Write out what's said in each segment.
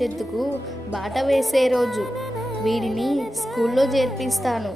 భవిష్యత్తుకు బాట వేసే రోజు వీడిని స్కూల్లో చేర్పిస్తాను.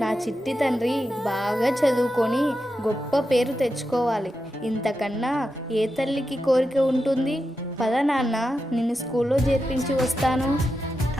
నా చిట్టి తండ్రి బాగా చదువుకొని గొప్ప పేరు తెచ్చుకోవాలి. ఇంతకన్నా ఏ తల్లికి కోరిక ఉంటుంది? పద నాన్న నిన్ను స్కూల్లో చేర్పించి వస్తాను.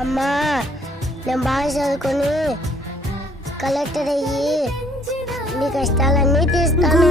అమ్మా నేను బాగా చదువుకొని కలెక్టర్ అయ్యి నీ కష్టాలన్నీ తీస్తాను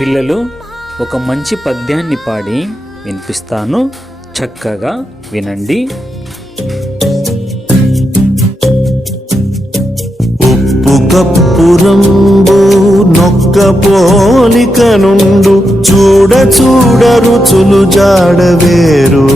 పిల్లలు ఒక మంచి పద్యాన్ని పాడి వినిపిస్తాను. చక్కగా వినండి. ఉప్పు కప్పురంబు నొక్క పోలిక నుండు చూడ చూడ రుచులు జాడవేరు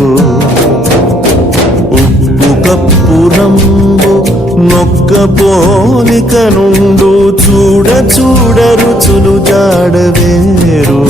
ఉప్పు కప్పురంబు నొక్క పోలిక నుండు చూడ చూడ రుచులు జాడవేరు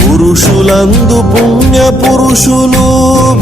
పురుషులందు పుణ్య పురుషులు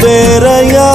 వేరయా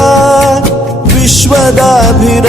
విశ్వదాభిరామ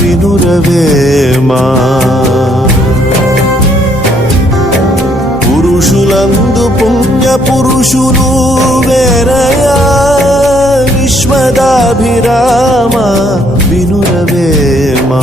వినురవేమా పురుషులందు పుణ్య పురుషులు వేరయా విశ్వదాభిరామ వినురవేమా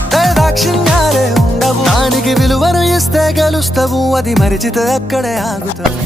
ఏ దాక్షిణ్యాలే ఉండవు. దానికి విలువను ఇస్తే గెలుస్తావు. అది మరిచితే అక్కడే ఆగుతావు.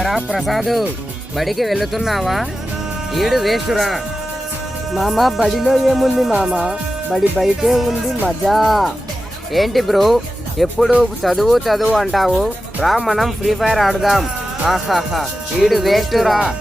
ఎరా ప్రసాదు బడికి వెళుతున్నావా? ఈడు వేస్టురా మామ బడిలో ఏముంది మామ? బడి బయటే ఉంది మజా. ఏంటి బ్రో? ఎప్పుడు చదువు చదువు అంటావు? రా మనం ఫ్రీ ఫైర్ ఆడుదాం. ఆహాహా. వీడు వేస్ట్ రా.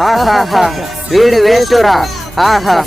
ఆహాహా. వీడు వేస్టురా ఆహా.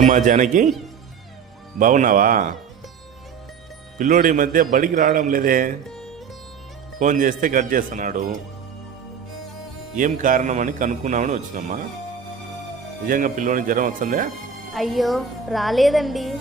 ఏమ్మా జానకి? బాగున్నావా? పిల్లోడి మధ్య బడికి రావడం లేదే. ఫోన్ చేస్తే కట్ చేస్తున్నాడు. ఏం కారణం అని కనుక్కున్నామని వచ్చినమ్మా. నిజంగా పిల్లోని జ్వరం వస్తుందా? అయ్యో రాలేదండి.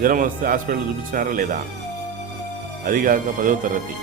జ్వరం వస్తే హాస్పిటల్ చూపించినారా లేదా? అది కాక పదవ తరగతి.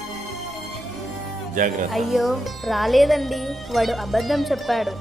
జాగ్రత్త. అయ్యో రాలేదండి. వాడు అబద్ధం చెప్పాడు.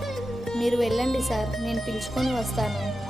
మీరు వెళ్ళండి సార్ నేను పిలుచుకొని వస్తాను.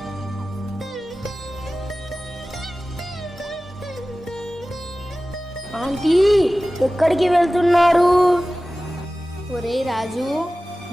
ఆంటీ ఎక్కడికి వెళ్తున్నారు? ఒరే రాజు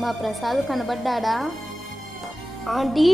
మా ప్రసాద్ కనబడ్డాడా? ఆంటీ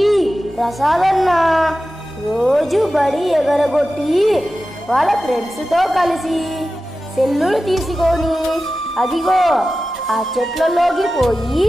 ప్రసాద్ అన్న రోజు బడి ఎగరగొట్టి వాళ్ళ ఫ్రెండ్స్తో కలిసి సెల్లులు తీసుకొని అదిగో ఆ చెట్లలోకి పోయి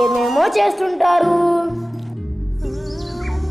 ఏమేమో చేస్తుంటారు.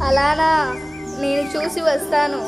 అలానా నేను చూసి వస్తాను.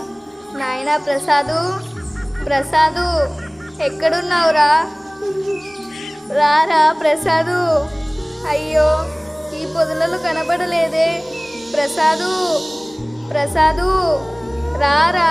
నాయనా ప్రసాదు ప్రసాదు ఎక్కడున్నావురా? రారా ప్రసాదు. అయ్యో ఈ పొదలలో కనబడలేదే. ప్రసాదు ప్రసాదు రారా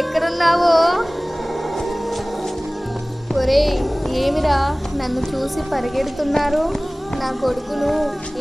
ఎక్కడున్నావో? ఒరేయ్ ఏమిరా? నన్ను చూసి పరిగెడుతున్నారు. నా కొడుకును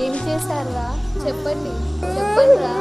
ఏం చేశారురా? చెప్పండి చెప్పండి రా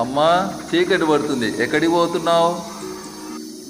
అమ్మా చీకటి పడుతుంది. ఎక్కడికి పోతున్నావు?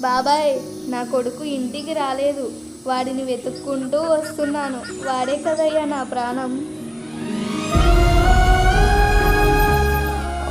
బాబాయ్ నా కొడుకు ఇంటికి రాలేదు. వాడిని వెతుక్కుంటూ వస్తున్నాను. వాడే కదయ్యా నా ప్రాణం.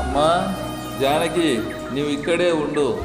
అమ్మా జానకి నీవు ఇక్కడే ఉండు.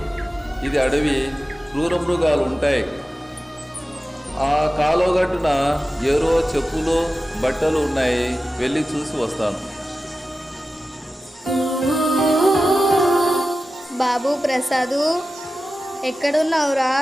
ఇది అడవి క్రూర మృగాలు ఉంటాయి. ఆ కాలువగట్టున ఏరో చెప్పులు బట్టలు ఉన్నాయి. వెళ్ళి చూసి వస్తాను. బాబు ప్రసాదు ఎక్కడున్నావురా?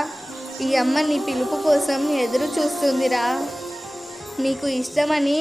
ఈ అమ్మ నీ పిలుపు కోసం ఎదురు చూస్తుందిరా. నీకు ఇష్టమని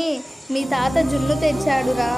మీ తాత జున్ను తెచ్చాడురా.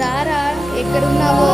రారా ఎక్కడున్నావో?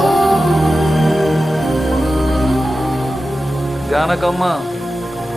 జానకమ్మ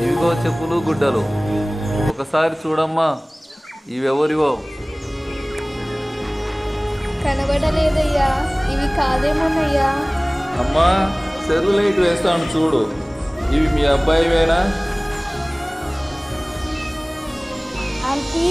ఇవిగో చెప్పులు గుడ్డలు. ఒకసారి చూడమ్మా ఇవెవరివో? కనబడలేదయ్యా ఇవి కాదేమోనయ్యా? అమ్మా సెల్ లైట్ వేస్తాను చూడు. ఇవి మీ అబ్బాయివేనా? ఆంటీ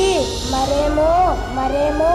మరేమో మరేమో?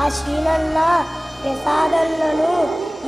ఆ శ్రీనన్న ప్రసాదన్నను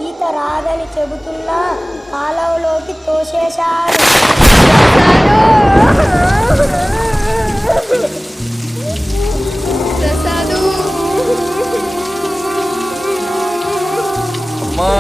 ఈత రాదని చెబుతున్నా కాలువలోకి తోసేశాడు. ప్రసాదు. అమ్మా?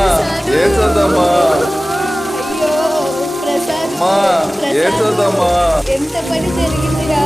అమ్మా ఏడ్చొద్దమ్మా. ఎంత పని జరిగిందిరా?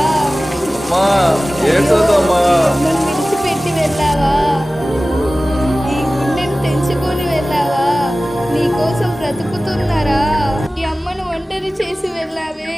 అమ్మా ఏడ్చొద్దమ్మా. నన్ను విడిచిపెట్టి వెళ్ళావా? గుండెను తెంచుకొని వెళ్ళావా? నీ కోసం బ్రతుకుతున్నారా? ఈ అమ్మను ఒంటరి చేసి వెళ్ళావే.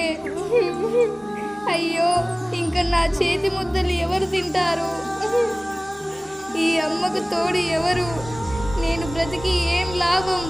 అయ్యో ఇంకా నా చేతి ముద్దలు ఎవరు తింటారు? ఈ అమ్మకు తోడు ఎవరు? నేను బ్రతికి ఏం లాభం?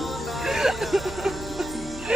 ఈ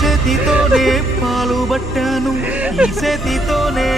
చేతితోనే పాలు పట్టాను. ఈ చేతితోనే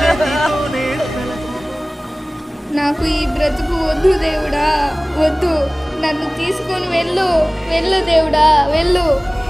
చేతితోనే నాకు ఈ బ్రతుకు వద్దు దేవుడా. వద్దు. నన్ను తీసుకొని వెళ్ళు. వెళ్ళు దేవుడా. వెళ్ళు.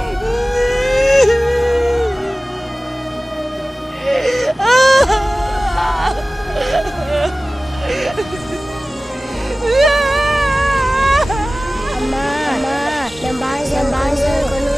అమ్మా అమ్మా నేను బాగా చదువు- బాగా చదువుకొని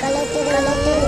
కలెక్టర్ కలెక్టర్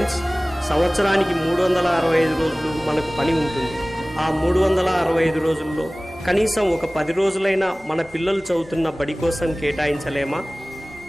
ఫ్రెండ్స్ సంవత్సరానికి మూడు వందల అరవై ఐదు రోజులు మనకు పని ఉంటుంది. ఆ మూడు వందల అరవై ఐదు రోజుల్లో కనీసం ఒక పది రోజులైనా మన పిల్లలు చదువుతున్న బడి కోసం కేటాయించలేమా?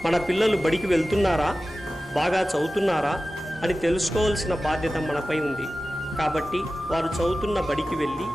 మన పిల్లలు బడికి వెళ్తున్నారా? బాగా చదువుతున్నారా? అని తెలుసుకోవాల్సిన బాధ్యత మనపై ఉంది. కాబట్టి వారు చదువుతున్న బడికి వెళ్ళి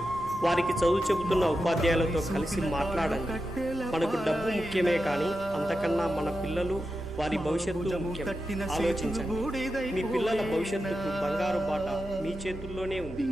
వారికి చదువు చెబుతున్న ఉపాధ్యాయులతో కలిసి మాట్లాడండి. మనకు డబ్బు ముఖ్యమే కానీ అంతకన్నా మన పిల్లలు వారి భవిష్యత్తు ముఖ్యం. ఆలోచించండి. మీ పిల్లల భవిష్యత్తుకు బంగారు బాట మీ చేతుల్లోనే ఉంది.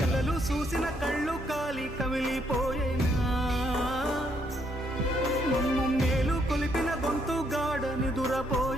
పిల్లలు చూసిన కళ్ళు కాలి కమిలిపోయేనా? మమ్ము మేలు కొలిపిన గొంతు గాఢ నిదురపోయేనా